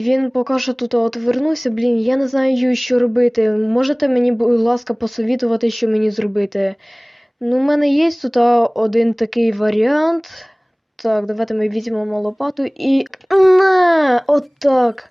Він поки що тут от вернувся, блін, я не знаю, що робити. Можете мені, будь ласка, посовітувати, що мені зробити? Ну, в мене є тут один такий варіант. Так, давайте ми візьмемо лопату і. Не, отак.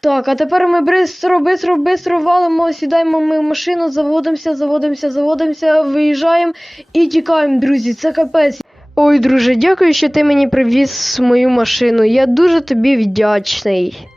Так, а тепер ми бистро, бистро, бистро валимо, сідаємо ми в машину, заводимося, заводимося, заводимося, виїжджаємо і тікаємо, друзі. Це капець. Ой, друже, дякую, що ти мені привіз мою машину. Я дуже тобі вдячний.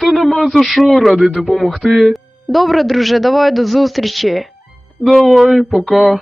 Та нема за що радий допомогти. Добре, друже, давай до зустрічі. Давай, пока.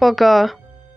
Пока.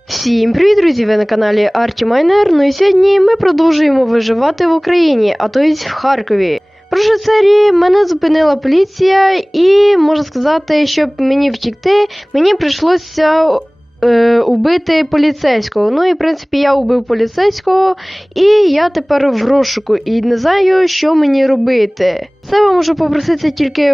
Всім привіт, друзі! Ви на каналі Арті Майнер. Ну і сьогодні ми продовжуємо виживати в Україні, а то й в Харкові. В прошлій серії мене зупинила поліція, і можна сказати, щоб мені втікти, мені прийшлося е, убити поліцейського. Ну і в принципі я убив поліцейського, і я тепер в розшуку і не знаю, що мені робити. Це вам можу попросити тільки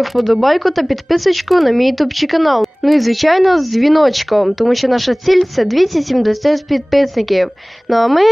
вподобайку та підписочку на мій ютубчий канал. Ну і звичайно з дзвіночком, тому що наша ціль це 270 підписників. Ну а ми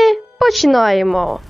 починаємо.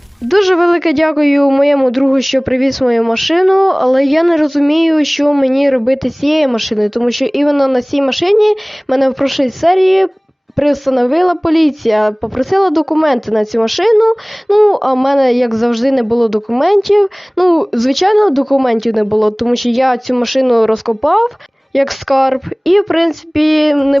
Дуже велике дякую моєму другу, що привіз мою машину, але я не розумію, що мені робити з цією машиною, тому що іменно на цій машині мене в прошлій серії пристановила поліція, попросила документи на цю машину. Ну, а в мене, як завжди, не було документів. Ну, звичайно, документів не було, тому що я цю машину розкопав. Як скарб, і в принципі не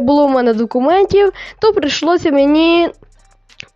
було в мене документів, то прийшлося мені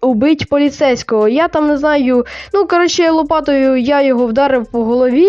убити поліцейського. Я там не знаю, ну коротше, лопатою я його вдарив по голові,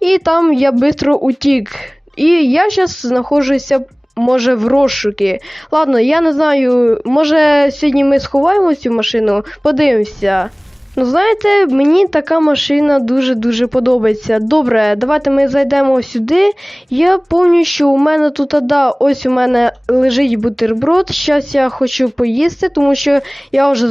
і там я швидко утік. І я зараз знаходжуся, може, в розшуки. Ладно, я не знаю, може сьогодні ми сховаємо цю машину, подивимося. Ну, знаєте, мені така машина дуже-дуже подобається. Добре, давайте ми зайдемо сюди. Я пам'ятаю, що у мене тут, да, ось у мене лежить бутерброд. Зараз я хочу поїсти, тому що я вже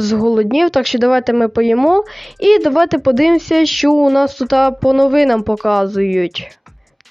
зголоднів, так що давайте ми поїмо. І давайте подивимося, що у нас тут по новинам показують.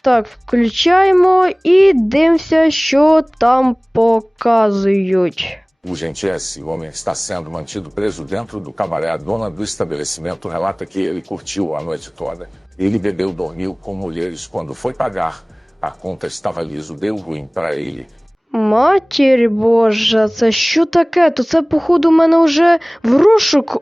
Так, включаємо і дивимося, що там показують. O Gentil, esse homem está sendo mantido preso dentro do cabaré. A dona do estabelecimento relata que ele curtiu a noite toda. Ele bebeu, dormiu com mulheres. Quando foi pagar, a conta estava liso. Deu ruim para ele. Матір Божа, це що таке? То це, походу, мене вже в розшук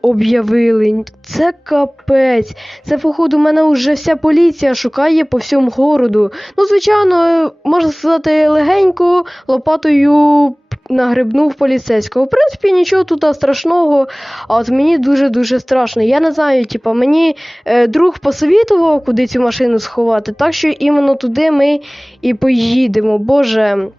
об'явили. Це капець. Це, походу, мене вже вся поліція шукає по всьому городу. Ну, звичайно, можна сказати, легенько лопатою нагребнув поліцейського. В принципі, нічого тут страшного, а от мені дуже-дуже страшно. Я не знаю, типа, мені е, друг посовітував, куди цю машину сховати, так що іменно туди ми і поїдемо. Боже.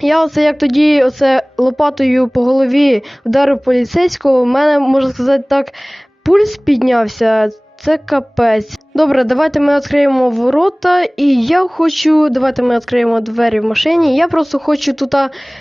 Я оце як тоді оце лопатою по голові вдарив поліцейського, в мене, можна сказати так, пульс піднявся. Це капець. Добре, давайте ми відкриємо ворота, і я хочу. Давайте ми відкриємо двері в машині. Я просто хочу тут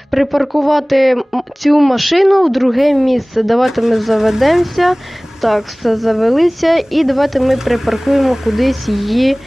припаркувати цю машину в друге місце. Давайте ми заведемося. Так, все завелися. І давайте ми припаркуємо кудись її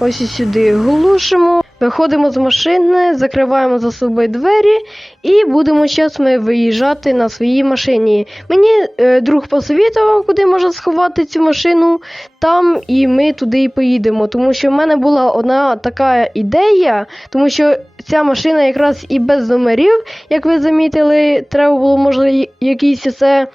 ось і сюди. Глушимо. Виходимо з машини, закриваємо за собою двері і будемо зараз ми виїжджати на своїй машині. Мені е, друг посовітував, куди можна сховати цю машину, там і ми туди і поїдемо. Тому що в мене була одна така ідея, тому що ця машина якраз і без номерів, як ви замітили, треба було, може, якісь це.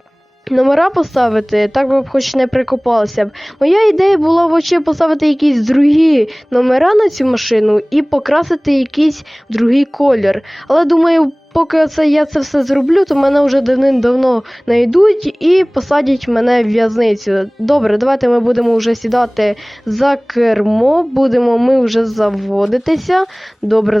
Номера поставити, так би б хоч не прикопалися б. Моя ідея була вообще поставити якісь другі номера на цю машину і покрасити якийсь другий колір. Але думаю, поки це я це все зроблю, то мене вже давним-давно знайдуть і посадять мене в в'язницю. Добре, давайте ми будемо вже сідати за кермо, будемо ми вже заводитися. Добре,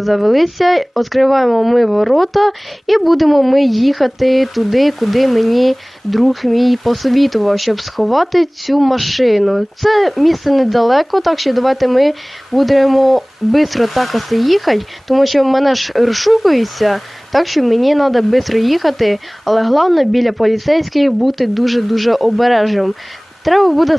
завелися. Відкриваємо ми ворота і будемо ми їхати туди, куди мені друг мій посовітував, щоб сховати цю машину. Це місце недалеко, так що давайте ми будемо швидко так ось їхати, тому що мене ж розшукується, так що мені треба швидко їхати, але головне біля поліцейських бути дуже-дуже обережним. Треба буде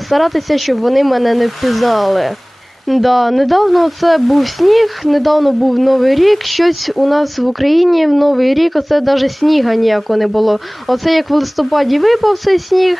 старатися, щоб вони мене не впізнали. Да, недавно це був сніг, недавно був Новий рік. Щось у нас в Україні в Новий рік оце навіть сніга ніякого не було. Оце як в листопаді випав цей сніг,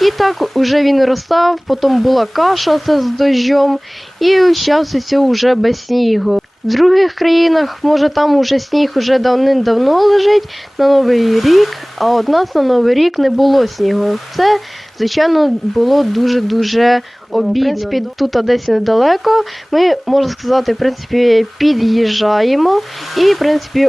і так уже він розстав, потім була каша це з дощом, і зараз це вже без снігу. В других країнах, може, там уже сніг уже давним-давно лежить на Новий рік, а от нас на Новий рік не було снігу. Це, звичайно, було дуже-дуже обідно. В принципі, тут десь недалеко. Ми, можна сказати, в принципі, під'їжджаємо. І, в принципі,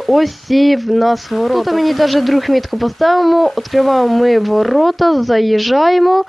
ось ці в нас ворота. Тут мені навіть друг мітку поставимо, відкриваємо ми ворота, заїжджаємо.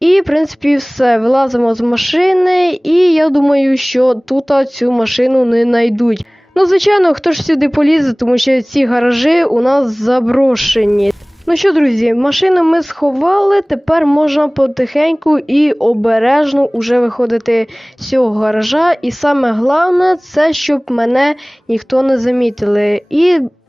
І, в принципі, все, вилазимо з машини, і я думаю, що тут цю машину не знайдуть. Ну, звичайно, хто ж сюди полізе, тому що ці гаражі у нас заброшені. Ну що, друзі, машину ми сховали, тепер можна потихеньку і обережно уже виходити з цього гаража. І саме головне, це щоб мене ніхто не замітили. І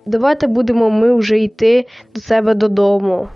давайте будемо ми вже йти до себе додому.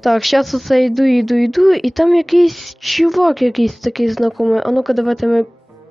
Так, зараз оце йду, йду, йду, і там якийсь чувак якийсь такий знайомий. А ну-ка, давайте ми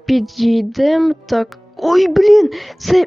підійдемо. Так. Ой, блін! Це.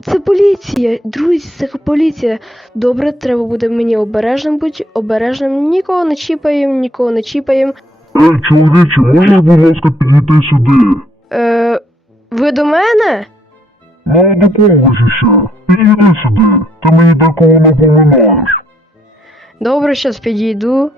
Це поліція, друзі, це поліція. Добре, треба буде мені обережним бути, обережним. Нікого не чіпаємо, нікого не чіпаємо. Ей, чоловіче, можеш, будь ласка, підійти сюди? Е, ви до мене? Ну, до кого ж ще? Підійди сюди. Ти мені декого напоминаєш. Добре, щас підійду.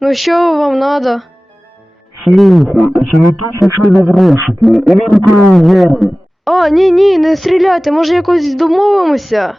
Ну що вам надо? Слухай, а це не ти случайно в розшуку? А руки вгору. А, ні, ні, не стріляйте, може якось домовимося?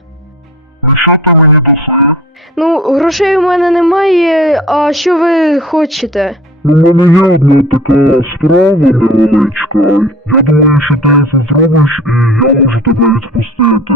І що ти мені даси? Ну, грошей у мене немає, а що ви хочете? У мене є одна така справа невеличка. Я думаю, що ти це зробиш, і я можу тебе відпустити.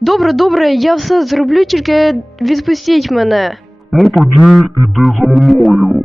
Добре, добре, я все зроблю, тільки відпустіть мене. Ну тоді іди за мною.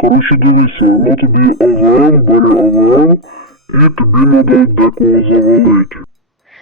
Коротше, дивися, на тобі ОВМ, бери ОВМ, і тобі надо декого завалити.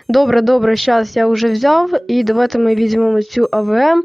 Добре, добре, щас я вже взяв, і давайте ми візьмемо цю АВМ.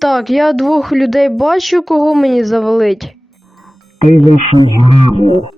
Так, я двох людей бачу, кого мені завалить. Того, що зліва.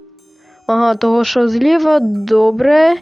Ага, того, що зліва, добре.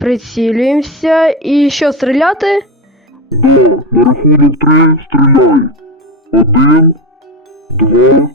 Прицілюємося. І що, стріляти? На рахунок три стріляй. Один, два,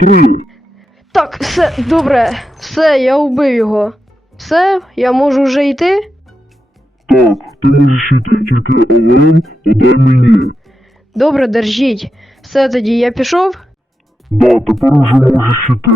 три. Так, все, добре, все, я вбив його. Все, я можу вже йти? Так, ти можеш йти, тільки ОВМ дай мені. Добре, держіть. Все тоді, я пішов. Да, тепер уже можеш іти.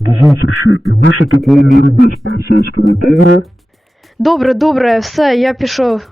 До зустрічі, і більше такого не з поліцейськими, добре? Добре, добре, все, я пішов.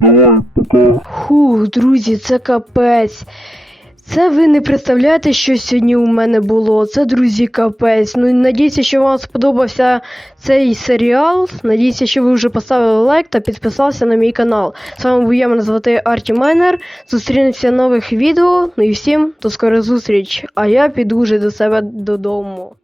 Давай, пока. Хух, друзі, це капець. Це ви не представляєте, що сьогодні у мене було. Це, друзі, капець. Ну, надіюся, що вам сподобався цей серіал. Надіюся, що ви вже поставили лайк та підписалися на мій канал. З вами був я, мене звати Арті Майнер. Зустрінемося в нових відео. Ну і всім до скорої зустріч. А я піду вже до себе додому.